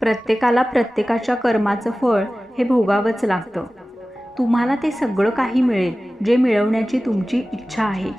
प्रत्येकाला प्रत्येकाच्या कर्माचं फळ हे भोगावंच लागतं. तुम्हाला ते सगळं काही मिळेल जे मिळवण्याची तुमची इच्छा आहे.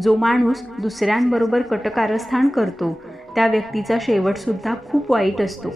जो माणूस दुसऱ्यांबरोबर कटकारस्थान करतो त्या व्यक्तीचा शेवटसुद्धा खूप वाईट असतो.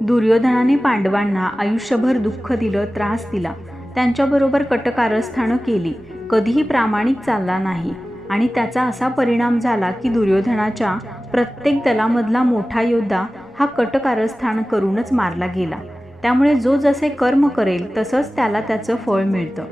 दुर्योधनाने पांडवांना आयुष्यभर दुःख दिलं त्रास दिला. त्यांच्याबरोबर कटकारस्थानं केली. कधीही प्रामाणिक चालला नाही. आणि त्याचा असा परिणाम झाला की दुर्योधनाच्या प्रत्येक दलामधला मोठा योद्धा हा कटकारस्थान करूनच मारला गेला. त्यामुळे जो जसे कर्म करेल तसंच त्याला त्याचं फळ मिळतं.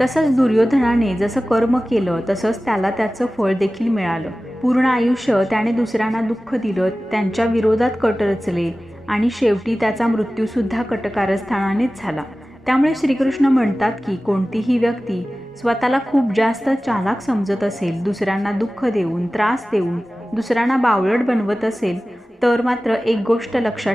तसंच दुर्योधनाने जसं कर्म केलं तसंच त्याला त्याचं फळ देखील मिळालं. पूर्ण आयुष्य त्याने दुसऱ्यांना दुःख दिलं त्यांच्या विरोधात कट रचले आणि शेवटी त्याचा मृत्यूसुद्धा कटकारस्थानानेच झाला. त्यामुळे श्रीकृष्ण म्हणतात की कोणतीही व्यक्ती स्वतःला खूप जास्त चालाक समजत असेल दुसऱ्यांना दुःख देऊन त्रास देऊन दुसऱ्यांना बावळट बनवत असेल तर मात्र एक गोष्ट लक्षात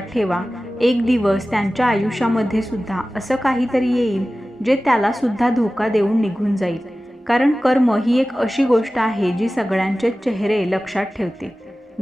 ठेवा एक दिवस त्यांच्या आयुष्यामध्ये सुद्धा असं काहीतरी येईल जे त्याला सुद्धा धोका देऊन निघून जाईल. कारण कर्म ही एक अशी गोष्ट आहे जी सगळ्यांचे चेहरे लक्षात ठेवते.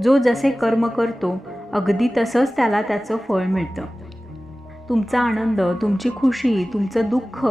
जो जसे कर्म करतो अगदी तसंच त्याला त्याचं फळ मिळतं. तुमचा आनंद तुमची खुशी तुमचं दुःख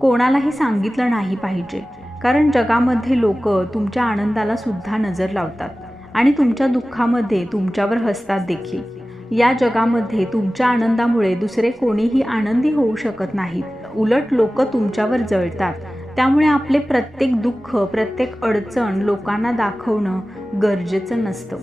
कोणालाही सांगितलं नाही पाहिजे. कारण जगामध्ये लोक तुमच्या आनंदाला सुद्धा नजर लावतात. आणि तुमच्या दुःखामध्ये तुमच्यावर हसतात देखील. या जगामध्ये तुमच्या आनंदामुळे दुसरे कोणीही आनंदी होऊ शकत नाहीत. उलट लोक तुमच्यावर जळतात. त्यामुळे आपले प्रत्येक दुःख प्रत्येक अडचण लोकांना दाखवणं गरजेचं नसतं.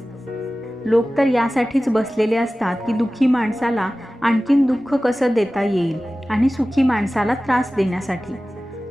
लोक तर यासाठीच बसलेले असतात की दुःखी माणसाला आणखीन दुःख कसं देता येईल आणि सुखी माणसाला त्रास देण्यासाठी.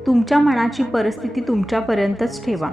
तुमच्या मनाची परिस्थिती तुमच्यापर्यंतच ठेवा.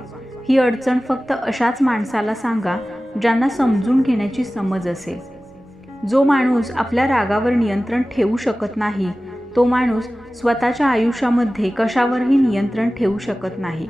ही अडचण फक्त अशाच माणसाला सांगा ज्यांना समजून घेण्याची समज असेल. जो माणूस आपल्या रागावर नियंत्रण ठेवू शकत नाही तो माणूस स्वतःच्या आयुष्यामध्ये कशावरही नियंत्रण ठेवू शकत नाही.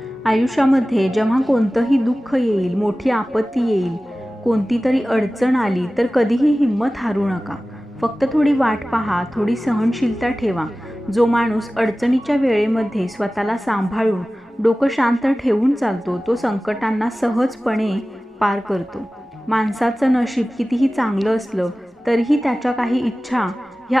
आयुष्यामध्ये जेव्हा कोणतंही दुःख येईल मोठी आपत्ती येईल कोणती तरी अडचण आली तर कधीही हिंमत हारू नका. फक्त थोडी वाट पहा थोडी सहनशीलता ठेवा. जो माणूस अडचणीच्या वेळेमध्ये स्वतःला सांभाळून डोकं शांत ठेवून चालतो तो संकटांना सहजपणे पार करतो. माणसाचं नशीब कितीही चांगलं असलं तरीही त्याच्या काही इच्छा ह्या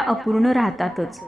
अपूर्ण राहतातच.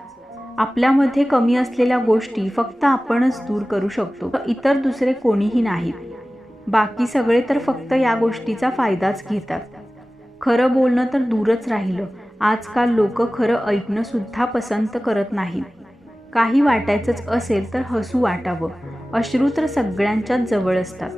आपल्यामध्ये कमी असलेल्या गोष्टी फक्त आपणच दूर करू शकतो इतर दुसरे कोणीही नाहीत. बाकी सगळे तर फक्त या गोष्टीचा फायदाच घेतात. खरं बोलणं तर दूरच राहिलं. आजकाल लोक खरं ऐकणंसुद्धा पसंत करत नाहीत. काही वाटायचंच असेल तर हसू वाटावं अश्रू तर सगळ्यांच्याच जवळ असतात.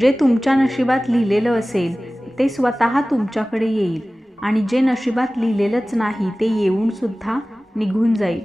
जे तुमच्या नशिबात लिहिलेलं असेल ते स्वतः तुमच्याकडे येईल आणि जे नशिबात लिहिलेलंच नाही ते येऊन सुद्धा निघून जाईल.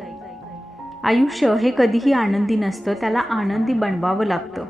आयुष्य हे कधीही आनंदी नसतं त्याला आनंदी बनवावं लागतं.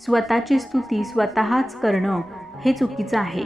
स्वतःची स्तुती स्वतःच करणं हे चुकीचं आहे.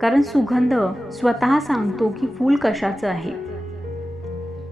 कारण सुगंध स्वतः सांगतो की फूल कशाचं आहे.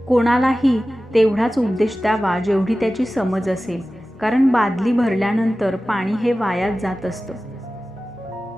कोणालाही तेवढाच उपदेश द्यावा जेवढी त्याची समज असेल. कारण बादली भरल्यानंतर पाणी हे वायात जात असतं.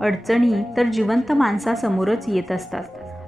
अडचणी तर जिवंत माणसासमोरच येत असतात.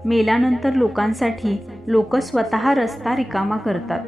मेल्यानंतर लोकांसाठी लोक स्वतः रस्ता रिकामा करतात.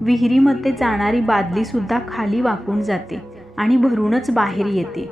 विहिरीमध्ये जाणारी बादलीसुद्धा खाली वाकून जाते आणि भरूनच बाहेर येते.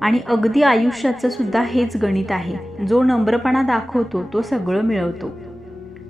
आणि अगदी आयुष्याचं सुद्धा हेच गणित आहे. जो नम्रपणा दाखवतो तो सगळं मिळवतो.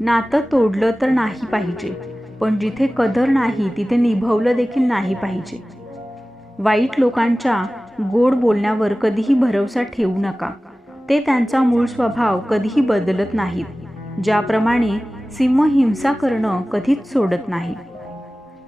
नातं तोडलं तर नाही पाहिजे. पण जिथे कदर नाही तिथे निभवलं देखील नाही पाहिजे. वाईट लोकांच्या गोड बोलण्यावर कधीही भरवसा ठेवू नका. ते त्यांचा मूळ स्वभाव कधीही बदलत नाहीत. ज्याप्रमाणे सिंह हिंसा करणं कधीच सोडत नाही.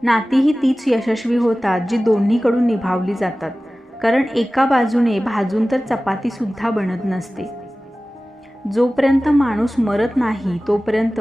नातीही तीच यशस्वी होतात जी दोन्हीकडून निभावली जातात. कारण एका बाजूने भाजून तर चपातीसुद्धा बनत नसते. जोपर्यंत माणूस मरत नाही तोपर्यंत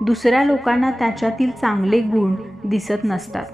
दुसऱ्या लोकांना त्याच्यातील चांगले गुण दिसत नसतात.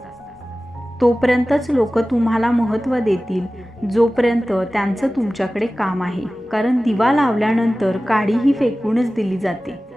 तोपर्यंतच लोक तुम्हाला महत्त्व देतील जोपर्यंत त्यांचं तुमच्याकडे काम आहे. कारण दिवा लावल्यानंतर काडीही फेकूनच दिली जाते.